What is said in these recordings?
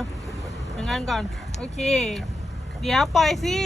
วอย่างนั้นก่อน โอเค เดี๋ยวปล่อยสิ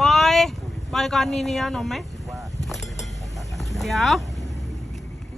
ปล่อย ปล่อยก่อนนี่นี่เอาหนมไหม เดี๋ยว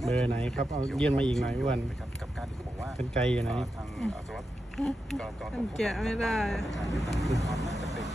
เบอร์ไหนครับ เอาเยื่อนมาอีกหน่อยอ้วนกับกับการที่เขาบอกว่าเป็นไกลอยู่ไหนเอ่อทางเอ่อสวัสดิ์กกมันแกะไม่ได้ความน่าจะเป็น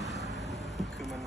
คือมัน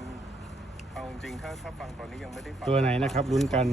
เอาจริงๆถ้าถ้าฟังตอนนี้ยังไม่ได้ฟังตัวไหนนะครับลุ้นกัน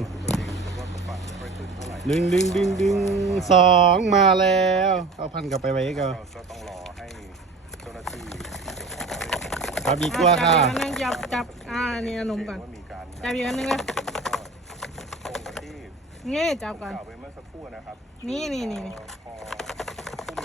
ดึงดึงดึงดึงสองมาแล้วเอาพันกลับไปไว้ก็ก็ก็ต้องรอให้เจ้าหน้าที่ที่เกี่ยวข้องเขาครับอีกตัวค่ะจับอีกอันนึงจับจับอ่านี่เอาหนมก่อนว่ามีการจับอีกอันนึงเลยก็ตรงกับที่นี่จับก่อนกล่าวไปเมื่อสักครู่นะครับนี่นี่นี่ พอ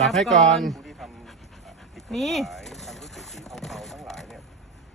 จับให้ก่อน ผู้ที่ทำอะผิดกฎหนี่ มายทำธุรกิจสีเทาๆทั้งหลายเนี่ย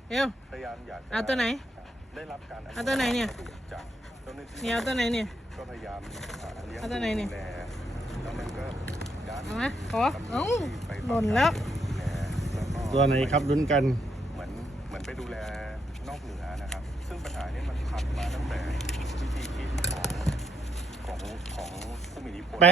เดี๋ยวพยายามอยากจะเอาตัวไหน ได้รับการเอาตัวไหนเนี่ย จาก เจ้าหน้าที่นี่เอาตัวไหนเนี่ย ก็พยายามอ่าเลี้ยงเอาตัวไหนเนี่ยดูแลแล้วมันก็ดันเอามาขอเอ้าหล่นแล้ว ดูแลแล้วก็ตัวไหนครับลุ้นกัน เหมือนเหมือนไปดูแลนอกเหนือนะครับ ซึ่งปัญหาเนี้มันผ่านมาตั้งแต่วิธีคิดของของของผู้มีอิทธิพลแป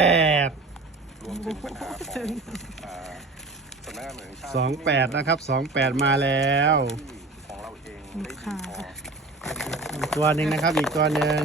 ด รวมถึงปัญหาของอ่าสำนักงานเหมืองชาติ สองแปดนะครับ สองแปดมาแล้วที่ของเราเองได้ดีพออี กตัวหนึ่งนะครับอีกตัวหนึ่ง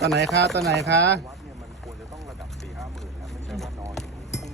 ตัวไหนคะตัวไหนคะวัดเนี่ยมันควรจะต้องระดับสี่ห้าหมื่นนะไม่ใช่ว่าน้อย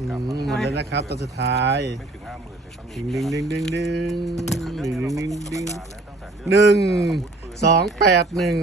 อืมหมดแล้วนะครับตัวสุดท้ายไม่ถึงห้าหมื่นเลยก็มีดึงดึงดึงดึงดึงหนึ่งงนี้ดึงเราดึงพูดกันมานานแล้วตั้งแต่เรื่องหนึ่งสองแปดหนึ่ง